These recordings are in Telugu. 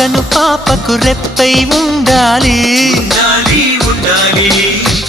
కను పాపకు రెప్పై ఉండాలి. ఉండాలి ఉండాలి.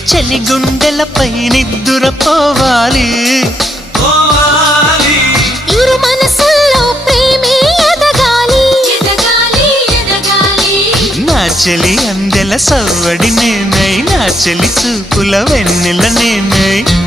చలి గుండెలపై నిద్దురపోవాలి పోవాలి. ఇరు మనసుల్లో ప్రేమే ఎదగాలి. నా చెలి అందెల సవ్వడి నేనై నా చెలి చూపుల వెన్నెల నేనై.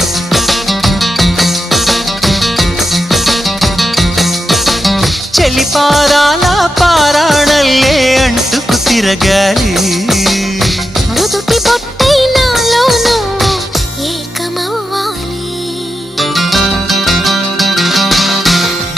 చెలి పారాల పారాణల్లే అంటుకు తిరగాలి. నుదుటి ఏకమవ్వాలి.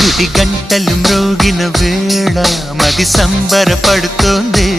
గుడి గంటలు మ్రోగిన వేళ మది సంబరపడుతోంది.